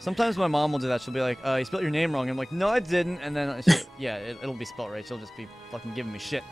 Sometimes my mom will do that. She'll be like, uh, you spelled your name wrong. I'm like, no, I didn't. And then, yeah, it, will be spelled right. She'll just be fucking giving me shit.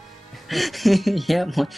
yeah, like,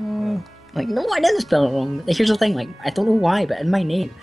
uh, like, no, I didn't spell it wrong. Here's the thing, like, I don't know why, but in my name,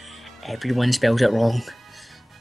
everyone spells it wrong.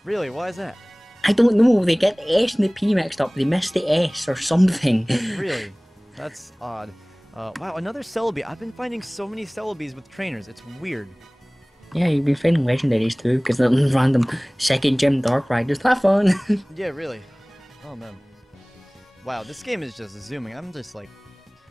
Really? Why is that? I don't know. They get the S and the P mixed up. They miss the S or something. really? That's odd. Uh, wow, another Celebi. I've been finding so many Celebis with trainers. It's weird. Yeah, you've been fighting legendaries too, because the random second gym Dark Riders. Have fun. yeah, really. Oh man. Wow, this game is just zooming. I'm just like,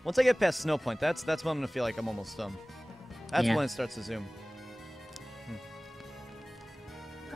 once I get past Snowpoint, that's that's when I'm gonna feel like I'm almost done. That's yeah. when it starts to zoom.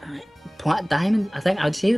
Hmm. Uh, Plat Diamond. I think I would say,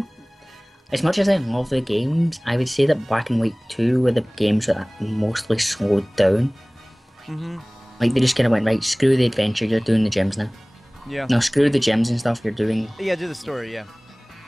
as much as I love the games, I would say that Black and White Two were the games that mostly slowed down. Mhm. Like they just kind of went right. Screw the adventure. You're doing the gyms now. Yeah. No, screw the gems and stuff you're doing. Yeah, do the story, yeah.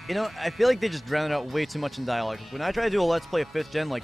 You know, I feel like they just drown out way too much in dialogue. When I try to do a Let's Play of 5th Gen, like,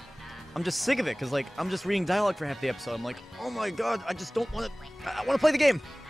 I'm just sick of it, because, like, I'm just reading dialogue for half the episode. I'm like, oh my god, I just don't want to... I want to play the game!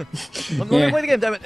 I'm going to play the game, damn it!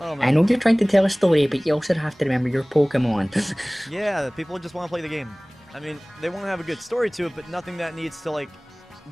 Oh, I know you're trying to tell a story, but you also have to remember your Pokemon. yeah, people just want to play the game. I mean, they want to have a good story to it, but nothing that needs to, like,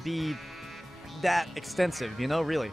be that extensive, you know, really. It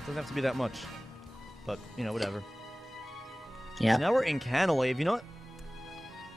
doesn't have to be that much. But, you know, whatever. Yeah. So now we're in Canalave. You know what?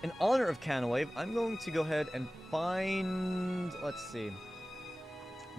In honor of Canalave, I'm going to go ahead and find... Let's see.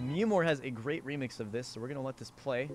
Mewmore has a great remix of this, so we're going to let this play.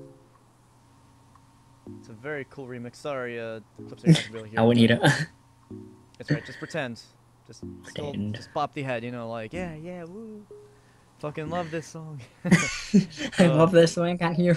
It's a very cool remix. Sorry, uh, clips are not really I wouldn't need it. That's right, just pretend. Just still, just bop the head, you know, like, yeah, yeah, woo. Fucking love this song. I uh, love this song, I can't hear.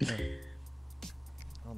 Yeah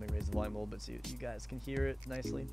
raise the volume a little bit so you, you guys can hear it nicely.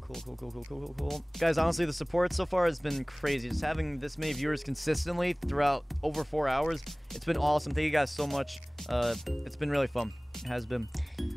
Cool, cool, cool, cool, cool, cool, cool. Guys, honestly, the support so far has been crazy. Just having this many viewers consistently throughout over four hours, it's been awesome. Thank you guys so much. Uh, it's been really fun. It has been.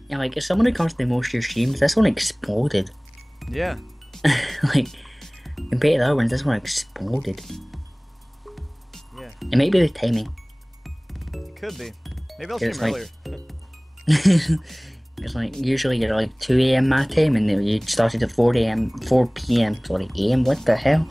Yeah, like, if someone who comes to most of your streams, this one exploded. Yeah. like, compared to the other ones, this one exploded. Yeah. It might be the timing. It could be. Maybe I'll stream like, earlier. it's like usually you're like 2 a.m. my time and then you started at 4 a.m. 4 p.m. sorry a.m. what the hell?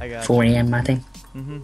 I got 4 a.m. my time. Mm-hmm.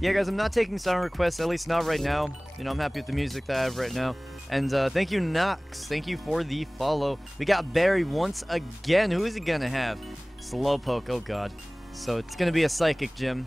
Yeah, guys, I'm not taking song requests, at least not right now. You know, I'm happy with the music that I have right now. And uh, thank you, Knox. Thank you for the follow. We got Barry once again. Who is he gonna have? Slowpoke. Oh God. So it's gonna be a psychic gym.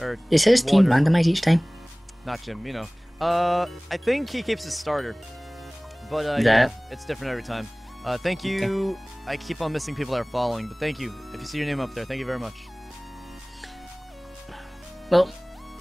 Or is his water. team randomized each time? Not Jim. You know. Uh, I think he keeps his starter, but uh, yeah, it's different every time. Uh, thank you. Okay. I keep on missing people that are following, but thank you. If you see your name up there, thank you very much. Well,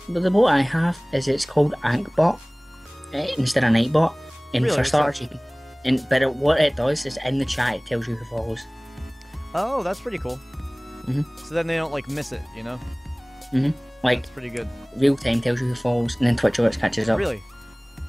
the bot I have is it's called AnkhBot eh, instead of Nightbot. And really? for starters, you can, and but it, what it does is in the chat it tells you who follows. Oh, that's pretty cool. Mm -hmm. So then they don't like miss it, you know. Mhm. Like That's pretty good. Real time tells you who falls, and then Twitch alerts catches up. Really?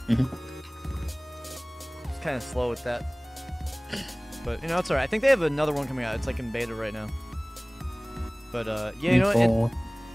Mhm. It's kind of slow with that, but you know it's alright. I think they have another one coming out. It's like in beta right now. But uh, yeah, you know, it,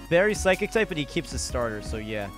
very psychic type, but he keeps his starter, so yeah.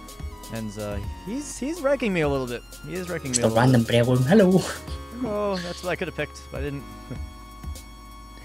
And uh, he's he's wrecking me a little bit. He is wrecking Just me. Just a, a random Breloom. Hello. Oh, that's what I could have picked, but I didn't.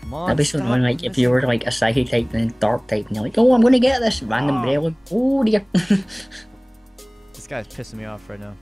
That'd be so annoying, like, if you were, like, a psychic type and then dark type, and you're like, oh, I'm gonna get this random oh. Breloom. Oh, dear. this guy's pissing me off right now.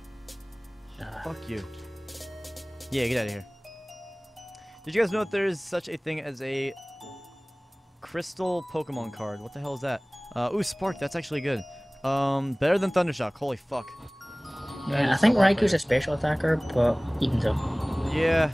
Uh, Fuck you. Yeah, get out of here. Did you guys know that there is such a thing as a crystal Pokemon card? What the hell is that? Uh, ooh, Spark, that's actually good. Um, better than Thundershock, holy fuck. Yeah, I think Raikou's a special attacker, but even so. Yeah.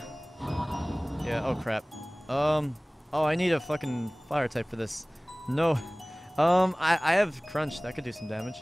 Yeah, oh crap. Um, oh, I need a fucking fire type for this. No. Um, I, I have crunch. That could do some damage.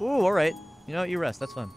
Ooh, alright. You know, you rest. That's fine.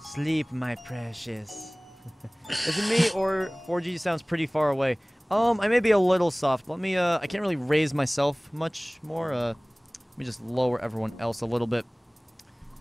Sleep, my precious. Is it me or 4G sounds pretty far away? Um, I may be a little soft. Let me, uh, I can't really raise myself much more. Uh, let me just lower everyone else a little bit.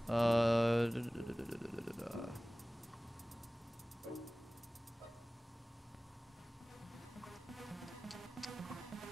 Uh,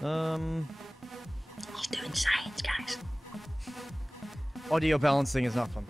Um. He's doing science, guys. Audio balancing is not fun.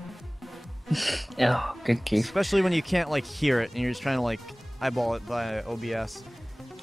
oh, good key. Especially when you can't like hear it and you're just trying to like eyeball it via OBS.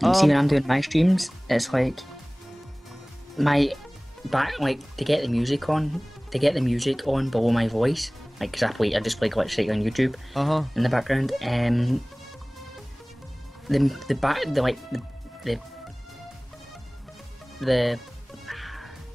And see Um, when I'm doing my streams, it's like my back like to get the music on, to get the music on below my voice. Like, cause I play, I just play Glitch City on YouTube Uh huh. in the background. Um, the the back the like the the the,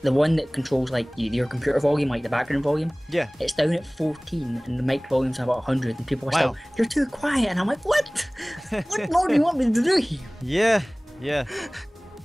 the one that controls like your computer volume, like the background volume. Yeah. It's down at 14 and the mic volume's about 100 and people are Wow. still, you're too quiet. And I'm like, what? what more do you want me to do here? Yeah. Yeah.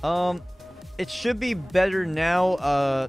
Um, it should be better now. Uh,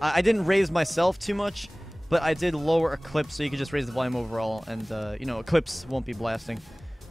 I, I didn't raise myself too much, but I did lower Eclipse so you could just raise the volume overall, and uh, you know Eclipse won't be blasting.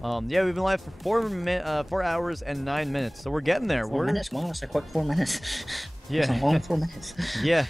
Um, yeah, we've been live for four uh, four hours and nine minutes, so we're getting there. Four we're minutes? Well, it's a quick four minutes. It's a yeah. long four minutes. Yeah.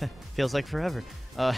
Feels like forever. Uh,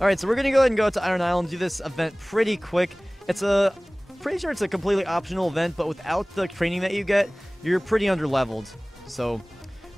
Alright, so we're gonna go ahead and go to Iron Island, do this event pretty quick. It's a pretty sure it's a completely optional event, but without the training that you get, you're pretty under leveled. So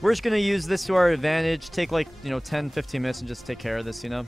we're just gonna use this to our advantage, take like, you know, 10, 15 minutes and just take care of this, you know?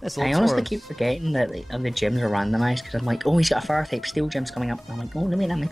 That's a I little honestly Tauros. keep forgetting that the, the gyms are randomized because I'm like, oh, he's got a fire type steel gym's coming up. And I'm like, oh, let me, let me.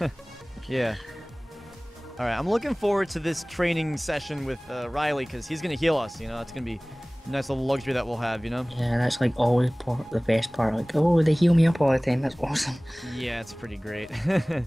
Yeah. All right, I'm looking forward to this training session with uh, Riley because he's gonna heal us. You know, it's gonna be a nice little luxury that we'll have. You know. Yeah, that's like always part, the best part. Like, oh, they heal me up all the time. That's awesome. Yeah, it's pretty great.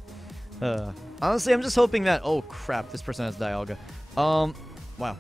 uh, honestly, I'm just hoping that. Oh crap! This person has Dialga. Um, wow.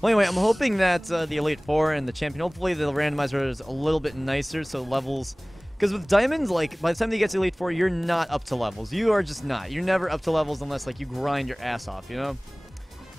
Well, anyway, I'm hoping that uh, the Elite Four and the Champion. Hopefully, the randomizer is a little bit nicer, so levels. Because with diamonds, like by the time they get to Elite Four, you're not up to levels. You are just not. You're never up to levels unless like you grind your ass off. You know.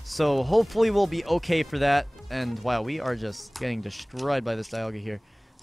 So hopefully we'll be okay for that. And wow, we are just getting destroyed by this Dialga here.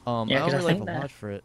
Um, Yeah, I don't I really think have a lot for it.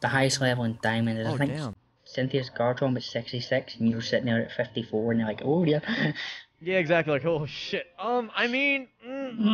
The highest level in diamond is, Oh I think, damn. Cynthia's Guardron was 66, and you're sitting there at 54, and you're like, oh, yeah. Yeah, exactly. Like, oh shit. Um, I mean, mm,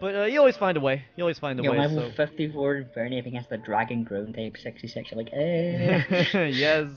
but uh, you always find a way. You always find a You're way. level So. 54 burning up against the Dragon Ground type 66. You're like, eh. yes.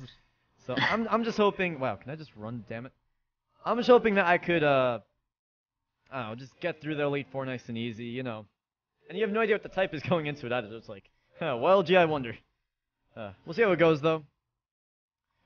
So I'm I'm just hoping. Wow, can I just run? Damn it. I'm just hoping that I could uh, I don't know, just get through the elite four nice and easy. You know, and you have no idea what the type is going into it either. It's like, huh, well, gee, I wonder. Uh, we'll see how it goes though.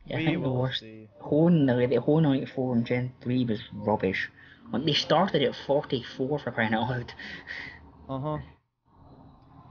Yeah, I think the worst. see. Hoenn, the, the Hoenn 94 and Gen 3 was rubbish. Like, they started at 44 for crying out loud. Uh huh.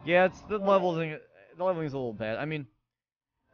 Yeah, it's the leveling. The leveling is a little bad. I mean,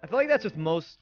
I feel like that's just most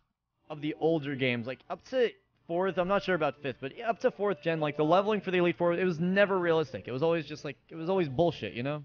of the older games. Like up to fourth, I'm not sure about fifth, but up to fourth gen, like the leveling for the Elite Four, it was never realistic. It was always just like it was always bullshit, you know?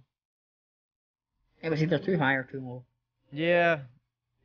It was either too high or too low. Yeah.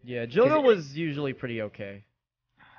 Yeah, Johto was usually pretty okay.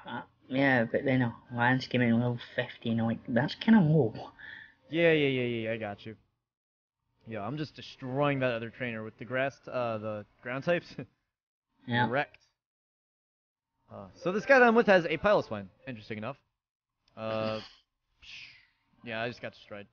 Uh, yeah, but then a Lance came in level 50, and I'm like, that's kind of low. Yeah, yeah, yeah, yeah, I got you. Yeah, I'm just destroying that other trainer with the grass, uh, the ground types. Yeah. Wrecked. Uh, so this guy that I'm with has a Piloswine. Interesting enough. Uh, yeah, I just got destroyed.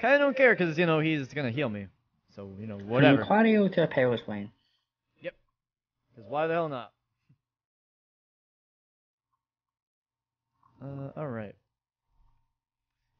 Kinda don't care because you know he's gonna heal me. So you know whatever. From. Aquario to a Perilous Yep. Because why the hell not? Uh, all right.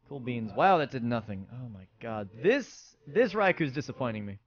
Cool beans. Wow, that did nothing. Oh my god, this this Raikou's disappointing me.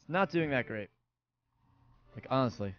It's not doing that great. Like honestly.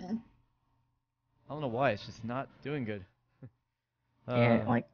I don't know why. It's just not doing good. uh, yeah, like,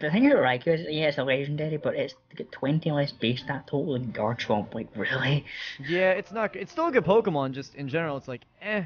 the thing about Raikou is, yeah, it's a legendary, but it's got 20 less base stat total than Garchomp. Like, really? Yeah, it's not. It's still a good Pokemon. Just in general, it's like eh,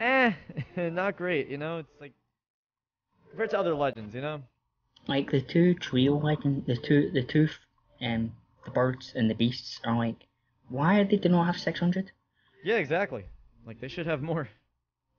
eh, not great. You know, it's like compared to other legends. You know. Like, the two trio legend, the two, the two, um, the birds and the beasts are like, why did they not have 600? Yeah, exactly. Like they should have more.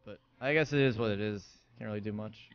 But I guess it is what it is. Can't really do much.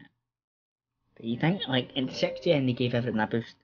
But you think, like, in 6th gen they gave everything a boost.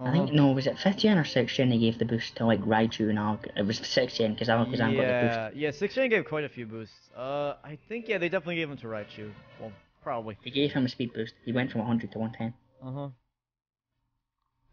I think, Uh-huh. no, was it 5th gen or 6th gen they gave the boost to, like, Raichu and Alak? It was 6th gen, because Alakazam got the boost. Yeah, yeah. Six Gen gave quite a few boosts. Uh, I think yeah, they definitely gave them to Raichu. Well, probably. They gave him a speed boost. He went from 100 to 110. Uh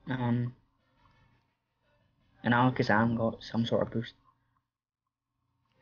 huh. Um, and Alakazam got some sort of boost.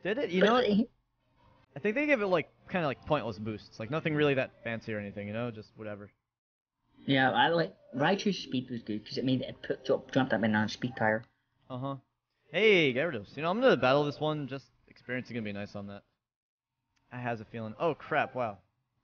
Did it? You know, what? But, I think they give it like kind of like pointless boosts. Like nothing really that fancy or anything. You know, just whatever. Yeah, I like Raichu's speed was good because it made it put jump, up in on a speed tire. Uh huh. Hey, Gyarados. You know, I'm gonna battle this one. Just experience is gonna be nice on that. I has a feeling. Oh crap! Wow,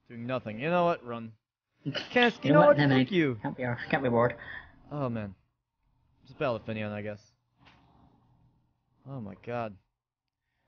doing nothing. You know what? Run. Can't. You, know, what? Fuck mind. you. Can't be, can't be bored. Oh man. Just battle the Finneon, I guess. Oh my god.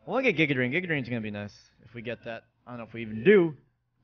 Well, I get Giga Drain. Giga Drain's gonna be nice if we get that. I don't know if we even do.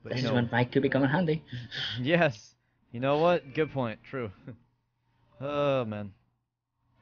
But This you is know. when Mike could become handy. yes. You know what? Good point. True. oh man.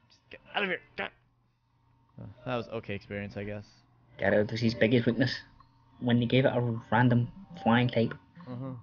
Just get out of here. Oh, that was okay experience, I guess. Gyarados is his biggest weakness. When they gave it a random flying type. Uh-huh.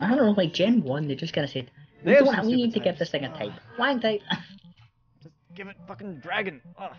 I don't know, like Gen 1, they just kind of said, we, don't we need to stupid give this thing a type. Flying type. Just give it fucking dragon. Ugh.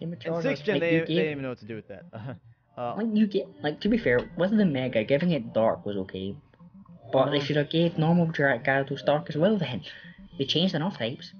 With In sixth gen, Like, they, they gave- didn't even know what to do with that. uh, Like you get like to be fair, with the Mega, giving it Dark was okay, but they Mhm. should have gave normal Gyarados Dark as well. Then they changed enough types.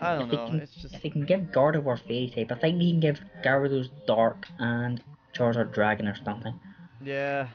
I don't if know. can, It's just if they can give Gardevoir Fairy type, I think you can give Gyarados Dark and Charizard Dragon or something. yeah,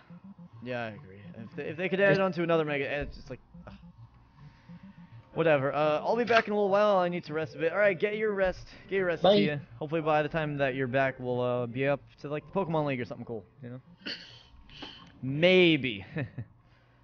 yeah, I agree. If they, if they could add it onto another mega, and it's just like. ugh. Whatever. Uh, I'll be back in a little while. I need to rest a bit. All right, get your rest. Get your rest, Bye. Tia. Hopefully, by the time that you're back, we'll uh, be up to like the Pokemon League or something cool. You know. Maybe.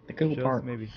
The cool Just part. Maybe.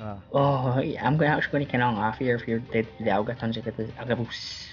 Ah. Oh, yeah, I'm going actually going to kind of laugh here if you did the Algatons at the level s-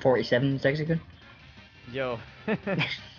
47 seconds ago. Yo.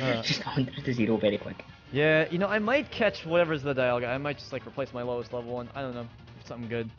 Uh. Just 100 to 0 very quick. Yeah, you know, I might catch whatever's the Dialga. I might just like replace my lowest level one. I don't know, something good.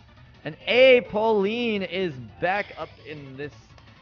And A Pauline is back up in this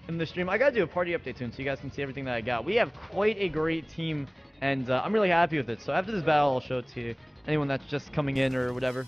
in the stream. I gotta do a party update soon so you guys can see everything that I got. We have quite a great team, and uh, I'm really happy with it. So after this battle, I'll show it to you. Anyone that's just coming in or whatever.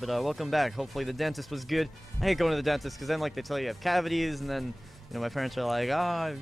But uh, welcome back. Hopefully the dentist was good. I hate going to the dentist because then like they tell you you have cavities, and then you know my parents are like, ah, you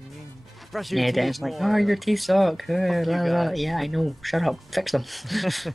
brush your Yeah, teeth it's like, more." oh, your teeth suck. You la, la, la." Yeah, I know. Shut up. Fix them.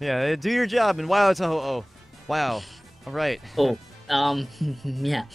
Yeah, do your job, and wow, it's a ho-oh. Wow. All right. oh, um, yeah.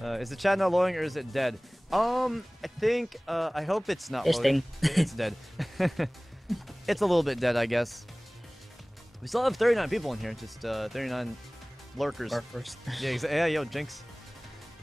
Uh, is the chat not loading or is it dead? Um, I think, uh, I hope it's not It's loading. it's dead. it's a little bit dead, I guess. We still have 39 people in here, just, uh, 39 lurkers. Burpers. Yeah, yeah, yo, Jinx.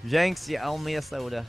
Jinx, yeah, me a soda.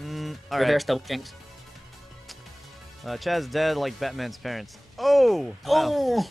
Mm, alright. Reverse double jinx. Uh, Chad's dead like Batman's parents. Oh! Wow. Oh!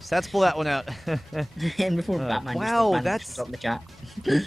Stats pull that one out. and before Uh, Batman wow, that's- that's... up in the chat.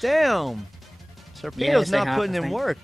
Damn! Torpedo's Yes, I not putting in think. work.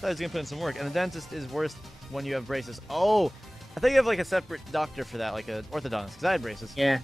thought he was gonna put in some work. And the dentist is worse when you have braces. Oh! I think you have like a separate doctor for that, like an orthodontist, because I had braces. Yeah.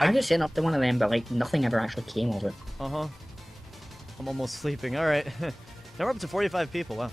I just sent up to one of them, but like nothing ever actually came of it. Uh huh. I'm almost sleeping. Alright. now we're up to 45 people. Wow.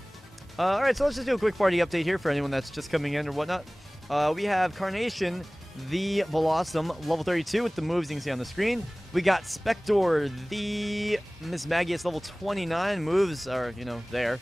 Uh, Alright, so let's just do a quick party update here for anyone that's just coming in or whatnot. Uh, we have Carnation, the Bellossom, level 32 with the moves you can see on the screen. We got Spector, the Miss Maggie, Magius, level 29. Moves are, you know, there.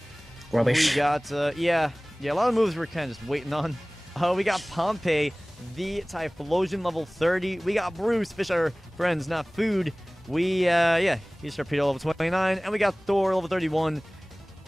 Rubbish. We got, uh, yeah, yeah, a lot of moves we're kind of just waiting on. Uh, we got Pompey, the Typhlosion, level 30. We got Bruce, fish are friends, not food. We, uh, yeah, he's Torpedo, level 29. And we got Thor, level 31.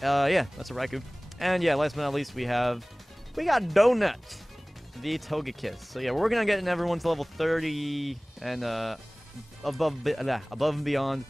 Uh, yeah, that's a Raikou. And yeah, last but not least, we have, we got Donut, the Togekiss. So yeah, we're working on getting everyone to level 30 and, uh, above, uh, above and beyond.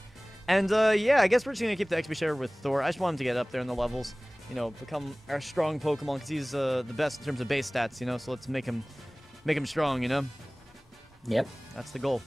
And, uh, yeah, I guess we're just gonna keep the XP share with Thor. I just want him to get up there in the levels you know, become our strong Pokemon because he's uh, the best in terms of base stats, you know. So let's make him, make him strong, you know. Yep. That's the goal.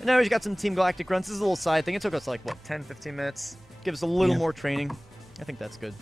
And now we've got some Team Galactic runs. This is a little side thing. It took us like what 10, 15 minutes. Give us a little Yeah. more training. I think that's good.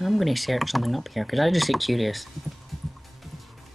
I'm gonna search something up here because I just get curious.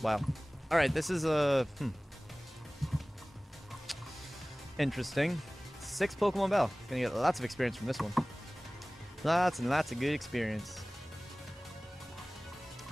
Wow. All right, this is a uh, hmm. interesting. Six Pokemon Bell. Gonna get lots of experience from this one. Lots and lots of good experience.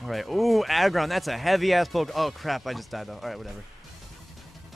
All right. Ooh, Aggron. That's a heavy ass poke. Oh crap! I just died though. All right, whatever.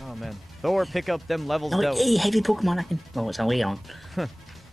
Oh man. Thor, pick up them levels. Oh, dope. yay, heavy Pokemon I can. Oh, it's a Leon. uh,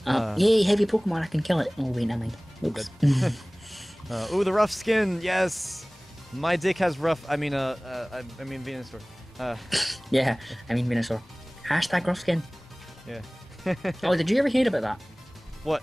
Uh. yay, heavy Pokemon I can kill it. Oh wait, never mind. Oops. Uh, ooh, the rough skin. Yes. My dick has rough. I mean, uh, uh I, I mean Venusaur. Uh, yeah, I mean Venusaur. Hashtag rough skin. yeah. Oh, did you ever hear about that? what?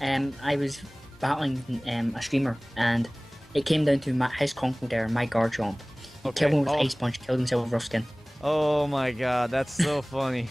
Um, I was battling um, a streamer and it came down to my, his Conkeldurr, my Garchomp. Okay. killed him with Oh. Ice Punch, killed himself with rough skin. Oh my god, that's so funny.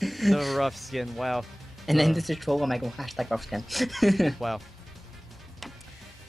the rough skin. Wow. And then Uh. there's a troll and I go hashtag rough skin. Wow.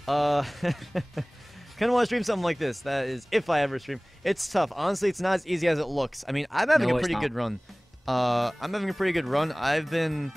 Uh, kind of want to stream something like this. That is, if I ever stream. It's tough. Honestly, it's not as easy as it looks. I mean, I'm having No, a pretty good run. Uh, I'm having a pretty good run. I've been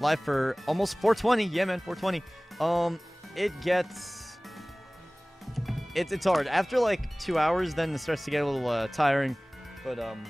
live for almost 420. Yeah, man, 420. Um, it gets. It's it's hard. After like two hours, then it starts to get a little uh, tiring. But um,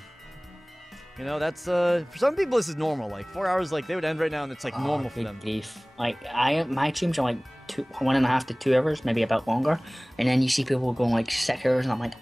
you know, that's uh, for some people this is normal. Like four hours, like they would end right now, and it's like normal Oh, for good them. Like I, my streams are like two, one and a half to two hours, maybe a bit longer, and then you see people going like six hours, and I'm like,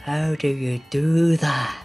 how do you do that?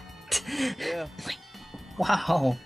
Yeah. wow.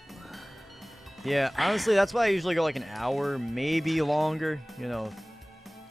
Yeah, honestly, that's why I usually go like an hour, maybe longer. You know,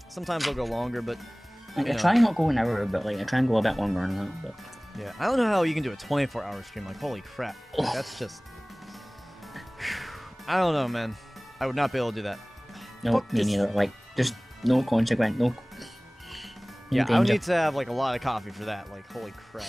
sometimes I'll go longer, but Like I know. try not go an hour, but like I try and go a bit longer than that. But yeah, I don't know how you can do a 24-hour stream. Like, holy crap, Like, that's just. I don't know, man. I would not be able to do that. no, Fuck me this. neither. Like just no consequence, no. no Yeah, I would need to have like a lot of coffee for that. Like, holy crap.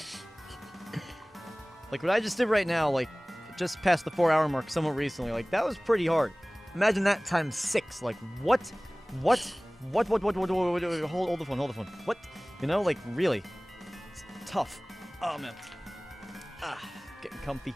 Like what I just did right now, like just past the four-hour mark, somewhat recently. Like that was pretty hard. Imagine that times six. Like what? What? What? What? What? What? what, what, hold, hold the phone. Hold the phone. What? You know, like really, it's tough. Oh man. Ah, getting comfy.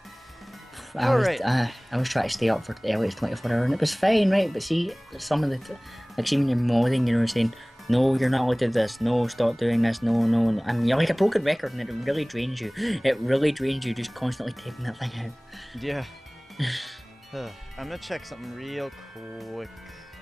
I was, Alright. uh, I was trying to stay up for the earliest 24 hour and it was fine, right? But see, some of the, like, see when you're modding, you know, saying, no, you're not allowed to do this, no, stop doing this, no, no, no. I mean, you're like a broken record and it really drains you. It really drains you just constantly taking that thing out. Yeah. I'm gonna check something real quick.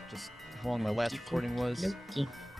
Just how long my last recording was.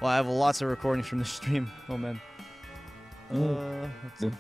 Well, I have lots of recordings from the stream. Oh man. Oh. Uh, let's see.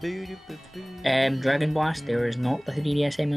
Boo-doo-boo-boo. Um, Dragon Blast, there is not the 3DS emulator.